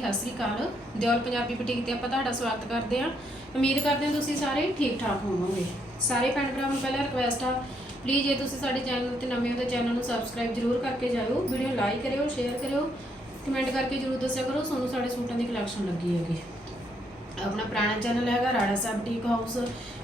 ਸਤਿ ਸ੍ਰੀ ਅਕਾਲ। ਦਿਓਲ ਪੰਜਾਬੀ ਬੁਟੀਕ ਤੇ ਆਪਾਂ ਤੁਹਾਡਾ ਸਵਾਗਤ ਕਰਦੇ ਹਾਂ। ਉਮੀਦ ਕਰਦੇ ਹਾਂ ਤੁਸੀਂ ਸਾਰੇ ਠੀਕ ਠਾਕ ਹੋਵੋਗੇ। ਸਾਰੇ ਭੈਣ ਭਰਾਵਾਂ ਨੂੰ ਪਹਿਲਾਂ ਰਿਕੁਐਸਟ ਆ ਪਲੀਜ਼ ਜੇ ਤੁਸੀਂ ਸਾਡੇ ਚੈਨਲ ਤੇ ਨਵੇਂ ਹੋ ਤਾਂ ਚੈਨਲ ਨੂੰ ਸਬਸਕ੍ਰਾਈਬ ਜਰੂਰ ਕਰਕੇ ਜਾਇਓ। ਵੀਡੀਓ ਲਾਈਕ ਕਰਿਓ ਸ਼ੇਅਰ ਕਰਿਓ ਕਮੈਂਟ ਕਰਕੇ ਜਰੂਰ ਦੱਸਿਆ ਕਰੋ। ਤੁਹਾਨੂੰ ਸਾਡੇ ਸੂਟਾਂ ਦੀ ਕਲੈਕਸ਼ਨ ਲੱਗੀ ਹੈਗੀ। ਆਪਣਾ ਪੁਰਾਣਾ ਚੈਨਲ ਹੈਗਾ, Rara Sahib boutique house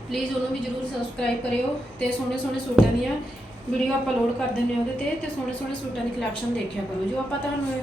please ਉਹਨੂੰ ਵੀ ਜਰੂਰ ਸਬਸਕ੍ਰਾਈਬ ਕਰਿਓ ਤੇ ਸੋਹਣੇ ਸੋਹਣੇ ਸੂਟਾਂ ਦੀਆਂ ਵੀਡੀਓ ਆਪਾਂ ਲੋਡ ਕਰ ਦਿੰਦੇ ਹਾਂ ਉਹਦੇ ਤੇ ਤੇ ਸੋਹਣੇ ਸੋਹਣੇ ਸੂਟਾਂ ਦੀ ਕਲੈਕਸ਼ਨ ਦੇਖਿਆ ਕਰੋ। ਜੋ ਆਪਾਂ ਤੁਹਾਨੂੰ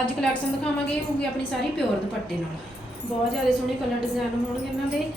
ਅੱਜ ਕਲੈਕਸ਼ਨ ਦਿਖਾਵਾਂਗੇ, ਇਹ ਹੋਊਗੀ ਆਪਣੀ ਸਾਰੀ ਪਿਓਰ ਦੁਪੱਟੇ ਨਾਲ। ਬਹੁਤ ਜ਼ਿਆਦਾ ਸੋਹਣੇ ਕਲਰ ਡਿਜ਼ਾਈਨ ਹੋਣਗੇ ਇਹਨਾਂ ਦੇ।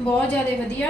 ਬਹੁਤ ਜ਼ਿਆਦਾ ਵਧੀਆ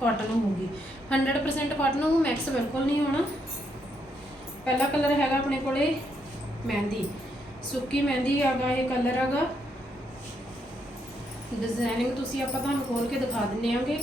ਕਾਟਨ ਹੋਊਗੀ। 100% ਕਾਟਨ ਹੋਊ ਮੈਕਸ ਬਿਲਕੁਲ ਨਹੀਂ ਹੋਣਾ। ਪਹਿਲਾ ਕਲਰ ਹੈਗਾ ਆਪਣੇ ਕੋਲੇ ਮਹਿੰਦੀ। ਸੁੱਕੀ ਮਹਿੰਦੀ ਹੈਗਾ, ਇਹ ਕਲਰ ਹੈਗਾ। ਡਿਜ਼ਾਈਨਿੰਗ ਤੁਸੀਂ ਆਪਾਂ ਤੁਹਾਨੂੰ ਖੋਲ ਕੇ ਦਿਖਾ ਦਿੰਨੇ ਆਂਗੇ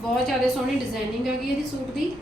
ਬਹੁਤ ਜ਼ਿਆਦਾ ਸੋਹਣੀ ਡਿਜ਼ਾਈਨਿੰਗ ਹੈਗੀ ਇਹਦੀ ਸੂਟ ਦੀ।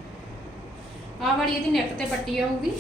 ਆਹ ਵਾਲੀ ਇਹਦੀ ਨੈਕ ਤੇ ਪੱਟੀ ਆਊਗੀ।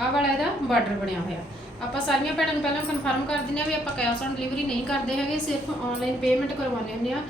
ਆਹ ਵਾਲਾ ਇਹਦਾ ਬਾਰਡਰ ਬਣਿਆ ਹੋਇਆ। ਆਪਾਂ ਸਾਰੀਆਂ ਭੈਣਾਂ ਨੂੰ ਪਹਿਲਾਂ ਕਨਫਰਮ ਕਰ ਦਿੰਦੇ ਆ ਵੀ ਆਪਾਂ ਕੈਸ਼ ਔਨ ਡਿਲੀਵਰੀ ਨਹੀਂ ਕਰਦੇ ਹੈਗੇ, ਸਿਰਫ ਆਨਲਾਈਨ ਪੇਮੈਂਟ ਕਰਵਾਉਂਦੇ ਹੁੰਦੇ ਆ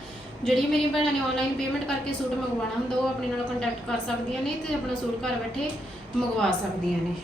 ਜਿਹੜੀ ਮੇਰੀਆਂ ਭੈਣਾਂ ਨੇ ਆਨਲਾਈਨ ਪੇਮੈਂਟ ਕਰਕੇ ਸੂਟ ਮੰਗਵਾਉਣਾ ਹੁੰਦਾ, ਉਹ ਆਪਣੇ ਨਾਲ ਕੰਟੈਕਟ ਕਰ ਸਕਦੀਆਂ ਨੇ ਤੇ ਆਪਣਾ ਸੂਟ ਘਰ ਬੈਠੇ ਮੰਗਵਾ ਸਕਦੀਆਂ ਨੇ।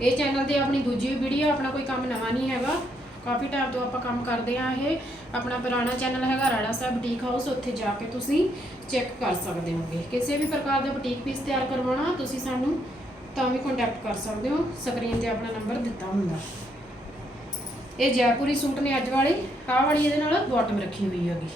ਇਹ ਚੈਨਲ ਤੇ ਆਪਣੀ ਦੂਜੀ ਵੀਡੀਓ ਆਪਣਾ ਕੋਈ ਕੰਮ ਨਵਾਂ ਨਹੀਂ ਹੈਗਾ। ਕਾਫੀ ਟਾਈਮ ਤੋਂ ਆਪਾਂ ਕੰਮ ਕਰਦੇ ਆ ਇਹ। ਆਪਣਾ ਪੁਰਾਣਾ ਚੈਨਲ ਹੈਗਾ ਰਾੜਾ ਸਾਹਿਬ ਬੁਟੀਕ ਹਾਊਸ ਉੱਥੇ ਜਾ ਕੇ ਤੁਸੀਂ ਚੈੱਕ ਕਰ ਸਕਦੇ ਹੋਗੇ। ਕਿਸੇ ਵੀ ਪ੍ਰਕਾਰ ਦਾ ਬੁਟੀਕ ਪੀਸ ਤਿਆਰ ਕਰਵਾਉਣਾ, ਤੁਸੀਂ ਸਾਨੂੰ ਤਾਂ ਵੀ ਕੰਟੈਕਟ ਕਰ ਸਕਦੇ ਹੋ। ਸਕਰੀਨ ਤੇ ਆਪਣਾ ਨੰਬਰ ਦਿੱਤਾ ਹੁੰਦਾ। ਇਹ ਜੈਪੁਰੀ ਸੂਟ ਨੇ ਅੱਜ ਵਾਲੀ। ਆਹ ਵਾਲੀ ਇਹਦੇ ਨਾਲ ਬਾਟਮ ਰੱਖੀ ਹੋਈ ਹੈਗੀ।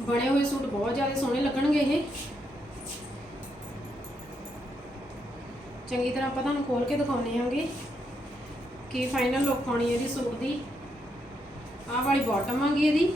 ਬਣੇ ਹੋਏ ਸੂਟ ਬਹੁਤ ਜ਼ਿਆਦਾ ਸੋਹਣੇ ਲੱਗਣਗੇ ਇਹ। ਚੰਗੀ ਤਰ੍ਹਾਂ ਆਪਾਂ ਤੁਹਾਨੂੰ ਖੋਲ ਕੇ ਦਿਖਾਉਣੇ ਆਂਗੇ ਕੀ ਫਾਈਨਲ ਲੁੱਕ ਆਉਣੀ ਇਹਦੀ ਸੂਟ ਦੀ। ਆਹ ਵਾਲੀ ਬਾਟਮ ਆਂਗੀ ਇਹਦੀ।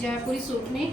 ਜੈਪੁਰੀ ਸੂਟ ਨੇ।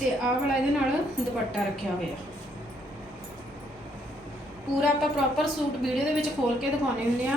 ਤੇ ਆਹ ਵਾਲਾ ਇਹਦੇ ਨਾਲ ਦੁਪੱਟਾ ਰੱਖਿਆ ਹੋਇਆ। ਪੂਰਾ ਆਪਾਂ ਪ੍ਰੋਪਰ ਸੂਟ ਵੀਡੀਓ ਦੇ ਵਿੱਚ ਖੋਲ ਕੇ ਦਿਖਾਉਣੇ ਹੁੰਦੇ ਆ।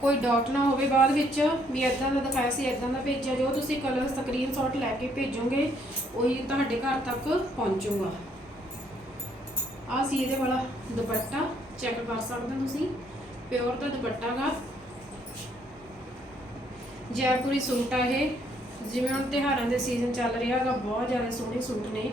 ਕੋਈ ਡਾਊਟ ਨਾ ਹੋਵੇ ਬਾਅਦ ਵਿੱਚ ਵੀ ਇਦਾਂ ਦਾ ਦਿਖਾਇਆ ਸੀ ਇਦਾਂ ਦਾ ਭੇਜਿਆ, ਜੋ ਤੁਸੀਂ ਕਲਰ ਸਕਰੀਨਸ਼ਾਟ ਲੈ ਕੇ ਭੇਜੋਗੇ, ਉਹੀ ਤੁਹਾਡੇ ਘਰ ਤੱਕ ਪਹੁੰਚੂਗਾ। ਆਹ ਸੀ ਇਹਦੇ ਵਾਲਾ ਦੁਪੱਟਾ ਚੈੱਕ ਕਰ ਸਕਦੇ ਤੁਸੀਂ ਪਿਓਰ ਦਾ ਦੁਪੱਟਾ ਗਾ। ਜੈਪੁਰੀ ਸੂਟ ਆ ਇਹ। ਜਿਵੇਂ ਹੁਣ ਤਿਉਹਾਰਾਂ ਦੇ ਸੀਜ਼ਨ ਚੱਲ ਰਿਹਾ ਹੈਗਾ, ਬਹੁਤ ਜ਼ਿਆਦਾ ਸੋਹਣੇ ਸੂਟ ਨੇ,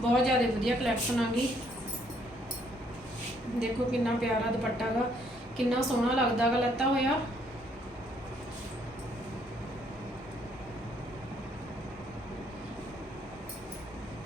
ਬਹੁਤ ਜ਼ਿਆਦਾ ਵਧੀਆ ਕਲੈਕਸ਼ਨ ਆ ਗਈ। ਦੇਖੋ ਕਿੰਨਾ ਪਿਆਰਾ ਦੁਪੱਟਾ ਗਾ, ਕਿੰਨਾ ਸੋਹਣਾ ਲੱਗਦਾ ਗਾ ਲੱਤਾ ਹੋਇਆ।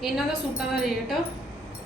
ਇਹਨਾਂ ਦਾ ਸੂਟਾਂ ਦਾ ਰੇਟ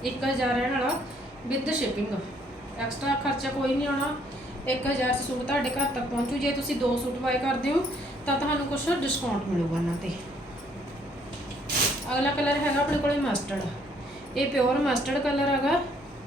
1000 ਰਹਿਣ ਵਾਲਾ ਵਿਦ ਸ਼ਿਪਿੰਗ ਐਕਸਟਰਾ ਖਰਚਾ ਕੋਈ ਨਹੀਂ ਆਉਣਾ। 1000 ਚ ਸੂਟ ਤੁਹਾਡੇ ਘਰ ਤੱਕ ਪਹੁੰਚੂ। ਜੇ ਤੁਸੀਂ ਦੋ ਸੂਟ ਬਾਈ ਕਰਦੇ ਹੋ, ਤਾਂ ਤੁਹਾਨੂੰ ਕੁਝ ਡਿਸਕਾਊਂਟ ਮਿਲੂਗਾ ਇਹਨਾਂ ਤੇ। ਅਗਲਾ ਕਲਰ ਹੈਗਾ ਆਪਣੇ ਕੋਲੇ ਮਸਟਰਡ ਇਹ ਪਿਓਰ ਮਸਟਰਡ ਕਲਰ ਹੈਗਾ।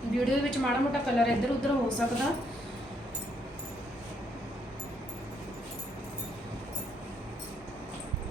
ਵੀਡੀਓ ਦੇ ਵਿੱਚ ਮਾੜਾ ਮੋਟਾ ਕਲਰ ਇੱਧਰ ਉੱਧਰ ਹੋ ਸਕਦਾ।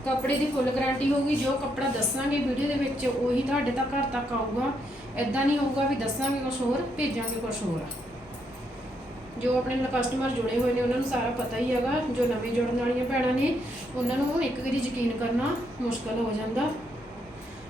ਕੱਪੜੇ ਦੀ ਫੁੱਲ ਗਾਰੰਟੀ ਹੋਊਗੀ। ਜੋ ਕੱਪੜਾ ਦੱਸਾਂਗੇ ਵੀਡੀਓ ਦੇ ਵਿੱਚ, ਉਹੀ ਤੁਹਾਡੇ ਤੱਕ ਘਰ ਤੱਕ ਆਊਗਾ। ਐਦਾਂ ਨਹੀਂ ਹੋਊਗਾ ਵੀ ਦੱਸਾਂਗੇ ਕੁਝ ਹੋਰ, ਭੇਜਾਂਗੇ ਕੁਝ ਹੋਰ। ਜੋ ਆਪਣੇ ਨਾਲ ਕਸਟਮਰ ਜੁੜੇ ਹੋਏ ਨੇ, ਉਹਨਾਂ ਨੂੰ ਸਾਰਾ ਪਤਾ ਹੀ ਹੈਗਾ, ਜੋ ਨਵੇਂ ਜੁੜਨ ਵਾਲੀਆਂ ਭੈਣਾਂ ਨੇ, ਉਹਨਾਂ ਨੂੰ ਇੱਕ ਵਾਰੀ ਯਕੀਨ ਕਰਨਾ ਮੁਸ਼ਕਲ ਹੋ ਜਾਂਦਾ।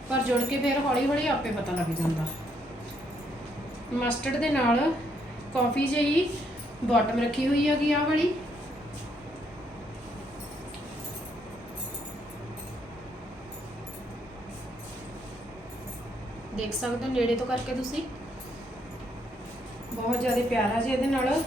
ਪਰ ਜੁੜ ਕੇ ਫਿਰ ਹੌਲੀ ਹੌਲੀ ਆਪੇ ਪਤਾ ਲੱਗ ਜਾਂਦਾ। ਮਸਟਰਡ ਦੇ ਨਾਲ ਕਾਫੀ ਜਿਹੀ ਬਾਟਮ ਰੱਖੀ ਹੋਈ ਹੈਗੀ ਆ ਵਾਲੀ। ਦੇਖ ਸਕਦੇ ਹੋ ਨੇੜੇ ਤੋਂ ਕਰਕੇ ਤੁਸੀਂ। ਬਹੁਤ ਜ਼ਿਆਦਾ ਪਿਆਰਾ ਜੀ ਇਹਦੇ ਨਾਲ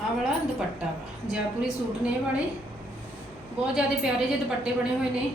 ਆਹ ਵਾਲਾ ਦੁਪੱਟਾ ਵਾ। ਜੈਪੁਰੀ ਸੂਟ ਨੇ ਇਹ ਵਾਲੇ। ਬਹੁਤ ਜ਼ਿਆਦਾ ਪਿਆਰੇ ਜਿਹੇ ਦੁਪੱਟੇ ਬਣੇ ਹੋਏ ਨੇ।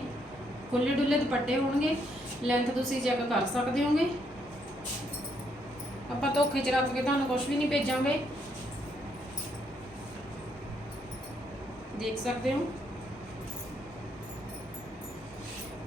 ਖੁੱਲੇ ਡੁੱਲੇ ਦੁਪੱਟੇ ਹੋਣਗੇ। ਲੈਂਥ ਤੁਸੀਂ ਚੈੱਕ ਕਰ ਸਕਦੇ ਹੋਗੇ। ਆਪਾਂ ਧੋਖੇ 'ਚ ਰੱਖ ਕੇ ਤੁਹਾਨੂੰ ਕੁਝ ਵੀ ਨਹੀਂ ਭੇਜਾਂਗੇ। ਦੇਖ ਸਕਦੇ ਹੋ।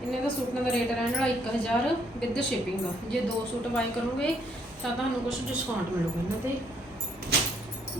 ਇਹਨਾਂ ਦਾ ਸੂਟਾਂ ਦਾ ਰੇਟ ਰਹਿਣ ਵਾਲਾ 1000 ਵਿਦ ਸ਼ਿਪਿੰਗ ਜੇ ਦੋ ਸੂਟ ਬਾਈ ਕਰੋਗੇ, ਤਾਂ ਤੁਹਾਨੂੰ ਕੁਝ ਡਿਸਕਾਊਂਟ ਮਿਲੂਗਾ ਇਹਨਾਂ ਤੇ।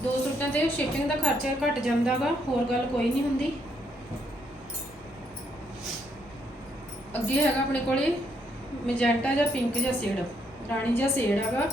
ਦੋ ਸੂਟਾਂ ਤੇ ਸ਼ਿਪਿੰਗ ਦਾ ਖਰਚਾ ਘਟ ਜਾਂਦਾਗਾ ਹੋਰ ਗੱਲ ਕੋਈ ਨਹੀਂ ਹੁੰਦੀ। ਅੱਗੇ ਹੈਗਾ ਆਪਣੇ ਕੋਲੇ ਮੈਜੈਂਟਾ ਜਾਂ ਪਿੰਕ ਜਾਂ ਸ਼ੇਡ ਰਾਣੀ ਜਾਂ ਸ਼ੇਡ ਹੈਗਾ।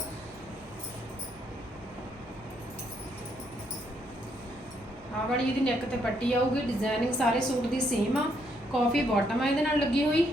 ਆਹ ਵਾਲੀ ਇਹਦੀ ਨੈਕ ਤੇ ਪੱਟੀ ਆਊਗੀ ਡਿਜ਼ਾਈਨਿੰਗ ਸਾਰੇ ਸੂਟ ਦੀ ਸੇਮ ਆ ਕਾਫੀ ਬਾਟਮ ਆ ਇਹਦੇ ਨਾਲ ਲੱਗੀ ਹੋਈ।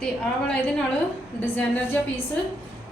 ਤੇ ਆਹ ਵਾਲਾ ਇਹਦੇ ਨਾਲ ਡਿਜ਼ਾਈਨਰ ਜਿਹਾ ਪੀਸ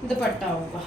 ਦੁਪੱਟਾ ਆਊਗਾ।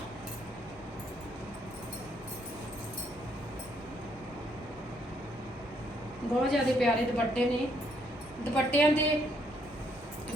ਬਹੁਤ ਜ਼ਿਆਦਾ ਪਿਆਰੇ ਦੁਪੱਟੇ ਨੇ। ਦੁਪੱਟਿਆਂ ਦੇ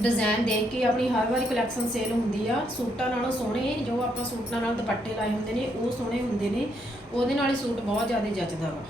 ਡਿਜ਼ਾਈਨ ਦੇਖ ਕੇ ਆਪਣੀ ਹਰ ਵਾਰੀ ਕਲੈਕਸ਼ਨ ਸੇਲ ਹੁੰਦੀ ਆ। ਸੂਟਾਂ ਨਾਲੋਂ ਸੋਹਣੇ ਜੋ ਆਪਾਂ ਸੂਟਾਂ ਨਾਲ ਦੁਪੱਟੇ ਲਾਏ ਹੁੰਦੇ ਨੇ, ਉਹ ਸੋਹਣੇ ਹੁੰਦੇ ਨੇ। ਉਹਦੇ ਨਾਲ ਹੀ ਸੂਟ ਬਹੁਤ ਜ਼ਿਆਦਾ ਜੱਚਦਾ ਵਾ।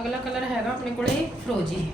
ਅਗਲਾ ਕਲਰ ਹੈਗਾ ਆਪਣੇ ਕੋਲੇ ਫਰੋਜੀ।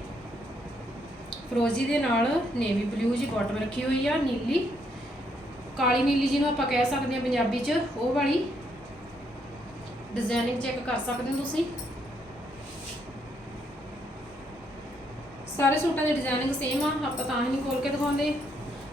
ਫਰੋਜੀ ਦੇ ਨਾਲ ਨੇਵੀ ਬਲੂ ਜੀ ਬਾਟਮ ਰੱਖੀ ਹੋਈ ਆ, ਨੀਲੀ ਕਾਲੀ ਨੀਲੀ ਜਿਹਨੂੰ ਆਪਾਂ ਕਹਿ ਸਕਦੇ ਹਾਂ ਪੰਜਾਬੀ 'ਚ, ਉਹ ਵਾਲੀ ਡਿਜ਼ਾਈਨਿੰਗ ਚੈੱਕ ਕਰ ਸਕਦੇ ਹੋ ਤੁਸੀਂ। ਸਾਰੇ ਸੂਟਾਂ ਦੀ ਡਿਜ਼ਾਈਨਿੰਗ ਸੇਮ ਆ, ਆਪਾਂ ਤਾਂ ਹੀ ਨਹੀਂ ਖੋਲ ਕੇ ਦਿਖਾਉਂਦੇ।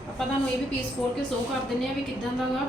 ਆਪਾਂ ਤੁਹਾਨੂੰ ਇਹ ਵੀ ਪੀਸ ਖੋਲ ਕੇ ਸ਼ੋ ਕਰ ਦਿੰਨੇ ਆ ਵੀ ਕਿਦਾਂ ਦਾਗਾ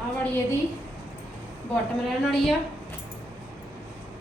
ਆਹ ਵਾਲੀ ਇਹਦੀ ਬਾਟਮ ਰਹਿਣ ਵਾਲੀ ਆ।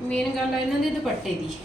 ਮੇਨ ਗੱਲ ਆ ਇਹਨਾਂ ਦੇ ਦੁਪੱਟੇ ਦੀ।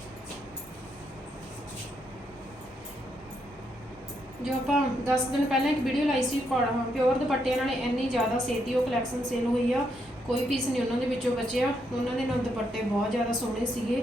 ਜੋ ਆਪਾਂ 10 ਦਿਨ ਪਹਿਲਾਂ ਇੱਕ ਵੀਡੀਓ ਲਾਈ ਸੀ ਪਿਓਰ ਦੁਪੱਟਿਆਂ ਨਾਲ ਇੰਨੀ ਜ਼ਿਆਦਾ ਛੇਤੀ ਉਹ ਕਲੈਕਸ਼ਨ ਸੇਲ ਹੋਈ ਆ। ਕੋਈ ਪੀਸ ਨਹੀਂ ਉਹਨਾਂ ਦੇ ਵਿੱਚੋਂ ਬਚਿਆ। ਉਹਨਾਂ ਦੇ ਨਾਲ ਦੁਪੱਟੇ ਬਹੁਤ ਜ਼ਿਆਦਾ ਸੋਹਣੇ ਸੀਗੇ।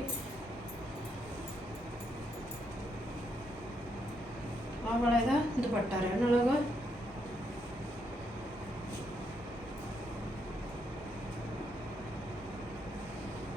ਆਹ ਵਾਲਾ ਇਹਦਾ ਦੁਪੱਟਾ ਰਹਿਣ ਵਾਲਾ ਗਾ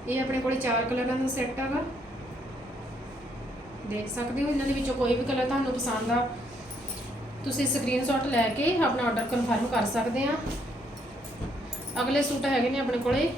ਇਹ ਆਪਣੇ ਕੋਲੇ ਚਾਰ ਕਲਰਾਂ ਦਾ ਸੈੱਟ ਹੈਗਾ ਦੇਖ ਸਕਦੇ ਹੋ, ਇਹਨਾਂ ਦੇ ਵਿੱਚੋਂ ਕੋਈ ਵੀ ਕਲਰ ਤੁਹਾਨੂੰ ਪਸੰਦ ਆ। ਤੁਸੀਂ ਸਕਰੀਨਸ਼ਾਟ ਲੈ ਕੇ ਆਪਣਾ ਆਰਡਰ ਕਨਫਰਮ ਕਰ ਸਕਦੇ ਆ। ਅਗਲੇ ਸੂਟ ਹੈਗੇ ਨੇ ਆਪਣੇ ਕੋਲੇ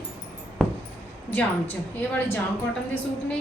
ਜਾਮ ਚ। ਇਹ ਵਾਲੇ ਜਾਮ ਕਾਟਨ ਦੇ ਸੂਟ ਨੇ।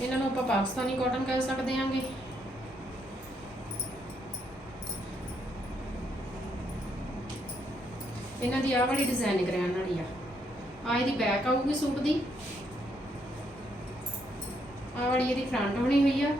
ਇਹਨਾਂ ਨੂੰ ਆਪਾਂ ਪਾਕਿਸਤਾਨੀ ਕਾਟਨ ਕਹਿ ਸਕਦੇ ਹਾਂਗੇ। ਇਹਨਾਂ ਦੀ ਆਹ ਵਾਲੀ ਡਿਜ਼ਾਈਨਿੰਗ ਰਹਿਣ ਵਾਲੀ ਆ। ਆ ਇਹਦੀ ਬੈਕ ਆਊਗੀ ਸੂਟ ਦੀ। ਆਹ ਵਾਲੀ ਇਹਦੀ ਫਰੰਟ ਹੋਣੀ ਹੋਈ ਆ।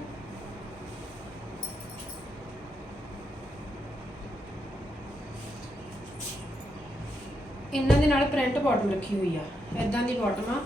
ਇਹਨਾਂ ਦੇ ਨਾਲ ਪ੍ਰਿੰਟ ਬਾਟਮ ਰੱਖੀ ਹੋਈ ਆ। ਇਦਾਂ ਦੀ ਬਾਟਮ ਆ।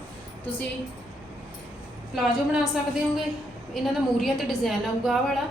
ਤੁਸੀਂ ਪਲਾਜੋ ਬਣਾ ਸਕਦੇ ਹੋਗੇ। ਇਹਨਾਂ ਦਾ ਮੂਰੀਆਂ ਤੇ ਡਿਜ਼ਾਈਨ ਆਊਗਾ ਆਹ ਵਾਲਾ।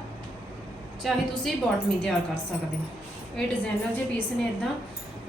ਚਾਹੇ ਤੁਸੀਂ ਬਾਟਮ ਹੀ ਤਿਆਰ ਕਰ ਸਕਦੇ ਹੋ। ਇਹ ਡਿਜ਼ਾਈਨਰ ਜੇ ਪੀਸ ਨੇ ਇਦਾਂ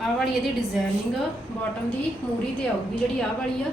ਆਹ ਵਾਲੀ ਇਹਦੀ ਡਿਜ਼ਾਈਨਿੰਗ ਬਾਟਮ ਦੀ ਮੂਰੀ ਤੇ ਆਊਗੀ ਜਿਹੜੀ ਆਹ ਵਾਲੀ ਆ।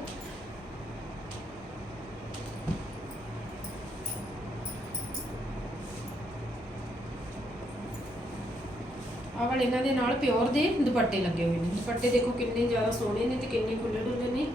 ਆਹ ਵਾਲੇ ਇਹਨਾਂ ਦੇ ਨਾਲ ਪਿਓਰ ਦੇ ਦੁਪੱਟੇ ਲੱਗੇ ਹੋਏ ਨੇ। ਦੁਪੱਟੇ ਦੇਖੋ ਕਿੰਨੇ ਜ਼ਿਆਦਾ ਸੋਹਣੇ ਨੇ ਤੇ ਕਿੰਨੇ ਖੁੱਲੇ ਡੁੱਲੇ ਨੇ।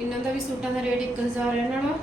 ਇਹਨਾਂ ਦਾ ਵੀ ਸੂਟਾਂ ਦਾ ਰੇਟ 1000 ਰਹਿਣ ਵਾਲਾ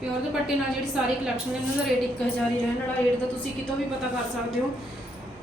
ਪਿਓਰ ਦੁਪੱਟੇ ਨਾਲ ਜਿਹੜੀ ਸਾਰੀ ਕਲੈਕਸ਼ਨ ਹੈ ਇਹਨਾਂ ਦਾ ਰੇਟ 1000 ਹੀ ਰਹਿਣ ਵਾਲਾ ਰੇਟ ਦਾ ਤੁਸੀਂ ਕਿਤੋਂ ਵੀ ਪਤਾ ਕਰ ਸਕਦੇ ਹੋ।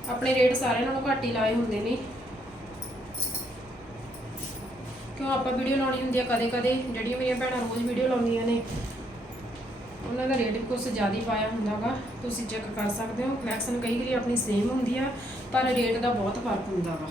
ਆਪਣੇ ਰੇਟ ਸਾਰਿਆਂ ਨਾਲੋਂ ਘੱਟ ਹੀ ਲਾਏ ਹੁੰਦੇ ਨੇ। ਕਿਉਂ ਆਪਾਂ ਵੀਡੀਓ ਲਾਉਣੀ ਹੁੰਦੀ ਆ ਕਦੇ ਕਦੇ ਜਿਹੜੀਆਂ ਮੇਰੀਆਂ ਭੈਣਾਂ ਰੋਜ਼ ਵੀਡੀਓ ਲਾਉਂਦੀਆਂ ਨੇ। ਉਹਨਾਂ ਦਾ ਰੇਟ ਵੀ ਕੁਝ ਜ਼ਿਆਦਾ ਹੀ ਪਾਇਆ ਹੁੰਦਾਗਾ, ਤੁਸੀਂ ਚੈੱਕ ਕਰ ਸਕਦੇ ਹੋ ਕਲੈਕਸ਼ਨ ਕਈ ਵਾਰੀ ਆਪਣੀ ਸੇਮ ਹੁੰਦੀ ਆ, ਪਰ ਰੇਟ ਦਾ ਬਹੁਤ ਫ਼ਰਕ ਹੁੰਦਾ ਵਾ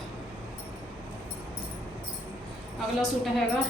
ਅਗਲਾ ਸੂਟ ਹੈਗਾ,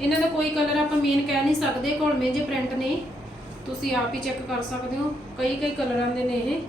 ਇਹਨਾਂ ਦਾ ਕੋਈ ਕਲਰ ਆਪਾਂ ਮੇਨ ਕਹਿ ਨਹੀਂ ਸਕਦੇ ਘੋਲਵੇਂ ਜੇ ਪ੍ਰਿੰਟ ਨੇ, ਤੁਸੀਂ ਆਪ ਹੀ ਚੈੱਕ ਕਰ ਸਕਦੇ ਹੋ, ਕਈ ਕਈ ਕਲਰਾਂ ਦੇ ਨੇ ਇਹ।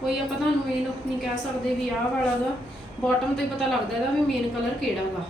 ਕੋਈ ਆਪਾਂ ਤੁਹਾਨੂੰ ਮੇਨ ਨਹੀਂ ਕਹਿ ਸਕਦੇ ਵੀ ਆਹ ਵਾਲਾ ਦਾ ਬਾਟਮ ਤੇ ਪਤਾ ਲੱਗਦਾ ਇਹਦਾ ਵੀ ਮੇਨ ਕਲਰ ਕਿਹੜਾ ਗਾ।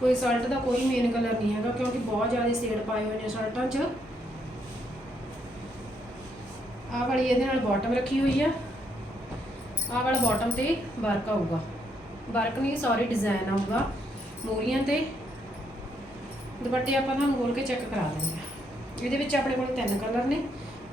ਕੋਈ ਸ਼ਰਟ ਦਾ ਕੋਈ ਮੇਨ ਕਲਰ ਨਹੀਂ ਹੈਗਾ, ਕਿਉਂਕਿ ਬਹੁਤ ਜ਼ਿਆਦਾ ਸ਼ੇਡ ਪਾਏ ਹੋਏ ਨੇ ਸ਼ਰਟਾਂ 'ਚ। ਆਹ ਵਾਲੀ ਇਹਦੇ ਨਾਲ ਬਾਟਮ ਰੱਖੀ ਹੋਈ ਆ। ਆਹ ਵਾਲਾ ਬਾਟਮ ਤੇ ਵਰਕ ਆਊਗਾ। ਵਰਕ ਨਹੀਂ ਸੌਰੀ ਡਿਜ਼ਾਈਨ ਆਊਗਾ ਮੂਰੀਆਂ ਤੇ। ਦੁਪੱਟੇ ਆਪਾਂ ਤੁਹਾਨੂੰ ਖੋਲ ਕੇ ਚੈੱਕ ਕਰਾ ਦਿੰਦੇ ਆ। ਇਹਦੇ ਵਿੱਚ ਆਪਣੇ ਕੋਲ ਤਿੰਨ ਕਲਰ ਨੇ।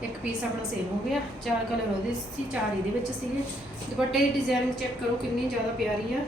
ਇੱਕ ਪੀਸ ਆਪਣਾ ਸੇਲ ਹੋ ਗਿਆ, ਚਾਰ ਕਲਰ ਉਹਦੇ ਸੀ, ਚਾਰ ਇਹਦੇ ਵਿੱਚ ਸੀਗੇ। ਦੁਪੱਟੇ ਦੀ ਡਿਜ਼ਾਈਨਿੰਗ ਚੈੱਕ ਕਰੋ ਕਿੰਨੀ ਜ਼ਿਆਦਾ ਪਿਆਰੀ ਆ।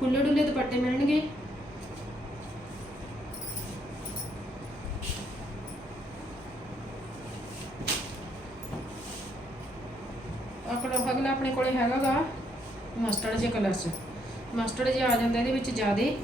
ਖੁੱਲੇ ਡੁੱਲੇ ਦੁਪੱਟੇ ਮਿਲਣਗੇ। ਅਕੜਾ ਅਗਲਾ ਆਪਣੇ ਕੋਲੇ ਹੈਗਾਗਾ ਮਸਟਰਡ ਜੇ ਕਲਰ 'ਚ। ਮਸਟਰਡ ਜੇ ਆ ਜਾਂਦਾ, ਇਹਦੇ ਵਿੱਚ ਜ਼ਿਆਦੇ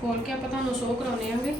ਖੋਲ ਕੇ ਆਪਾਂ ਤੁਹਾਨੂੰ ਸ਼ੋਅ ਕਰਾਉਨੇ ਆਂਗੇ।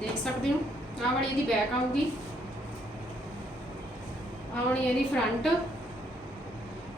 ਦੇਖ ਸਕਦੇ ਹੋ, ਆਹ ਵਾਲੀ ਇਹਦੀ ਬੈਕ ਆਊਗੀ। ਆਹ ਵਾਲੀ ਇਹਦੀ ਫਰੰਟ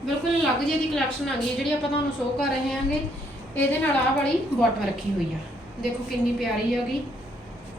ਬਿਲਕੁਲ ਅਲੱਗ ਜਿਹੀ ਦੀ ਕਲੈਕਸ਼ਨ ਆ ਗਈ ਹੈ, ਜਿਹੜੀ ਆਪਾਂ ਤੁਹਾਨੂੰ ਸ਼ੋਅ ਕਰ ਰਹੇ ਹਾਂਗੇ, ਇਹਦੇ ਨਾਲ ਆਹ ਵਾਲੀ ਬਾਟਮ ਰੱਖੀ ਹੋਈ ਆ। ਦੇਖੋ ਕਿੰਨੀ ਪਿਆਰੀ ਆ ਗਈ।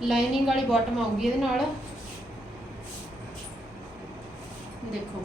ਲਾਈਨਿੰਗ ਵਾਲੀ ਬਾਟਮ ਆਊਗੀ ਇਹਦੇ ਨਾਲ। ਦੇਖੋ,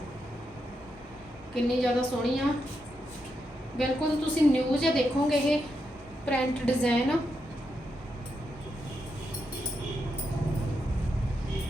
ਕਿੰਨੀ ਜ਼ਿਆਦਾ ਸੋਹਣੀ ਆ। ਬਿਲਕੁਲ ਤੁਸੀਂ ਨਿਊ ਜਿਹਾ ਦੇਖੋਗੇ ਇਹ ਪ੍ਰਿੰਟ ਡਿਜ਼ਾਈਨ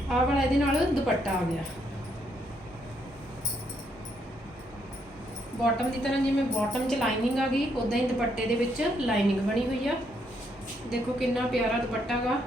ਆਹ ਵਾਲਾ ਇਹਦੇ ਨਾਲ ਦੁਪੱਟਾ ਆ ਗਿਆ। ਬਾਟਮ ਦੀ ਤਰ੍ਹਾਂ ਜਿਵੇਂ ਬਾਟਮ 'ਚ ਲਾਈਨਿੰਗ ਆ ਗਈ ਉਦਾਂ ਹੀ ਦੁਪੱਟੇ ਦੇ ਵਿੱਚ ਲਾਈਨਿੰਗ ਬਣੀ ਹੋਈ ਆ। ਦੇਖੋ ਕਿੰਨਾ ਪਿਆਰਾ ਦੁਪੱਟਾ ਗਾ।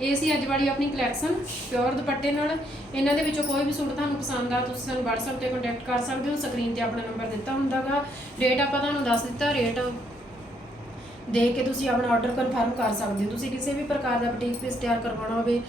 ਇਹ ਸੀ ਅੱਜ ਵਾਲੀ ਆਪਣੀ ਕਲੈਕਸ਼ਨ ਪਿਓਰ ਦੁਪੱਟੇ ਨਾਲ। ਇਹਨਾਂ ਦੇ ਵਿੱਚੋਂ ਕੋਈ ਵੀ ਸੂਟ ਤੁਹਾਨੂੰ ਪਸੰਦ ਆ, ਤੁਸੀਂ ਸਾਨੂੰ WhatsApp ਤੇ ਕੰਟੈਕਟ ਕਰ ਸਕਦੇ ਹੋ ਸਕਰੀਨ ਤੇ ਆਪਣਾ ਨੰਬਰ ਦਿੱਤਾ ਹੁੰਦਾਗਾ ਰੇਟ ਆਪਾਂ ਤੁਹਾਨੂੰ ਦੱਸ ਦਿੱਤਾ ਰੇਟ ਦੇਖ ਕੇ ਤੁਸੀਂ ਆਪਣਾ ਆਰਡਰ ਕਨਫਰਮ ਕਰ ਸਕਦੇ ਹੋ। ਤੁਸੀਂ ਕਿਸੇ ਵੀ ਪ੍ਰਕਾਰ ਦਾ ਬੁਟੀਕ ਪੀਸ ਤਿਆਰ ਕਰਵਾਉਣਾ ਹੋਵੇ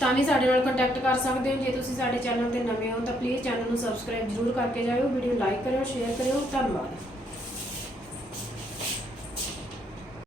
ਤਾਂ ਵੀ ਸਾਡੇ ਨਾਲ ਕੰਟੈਕਟ ਕਰ ਸਕਦੇ ਹੋ। ਜੇ ਤੁਸੀਂ ਸਾਡੇ ਚੈਨਲ ਤੇ ਨਵੇਂ ਹੋ ਤਾਂ ਪਲੀਜ਼ ਚੈਨਲ ਨੂੰ ਸਬਸਕ੍ਰਾਈਬ ਜ਼ਰੂਰ ਕਰਕੇ ਜਾਇਓ। ਵੀਡੀਓ ਲਾਈਕ ਕਰਿਓ ਸ਼ੇਅਰ ਕਰਿਓ। ਧੰਨਵਾਦ।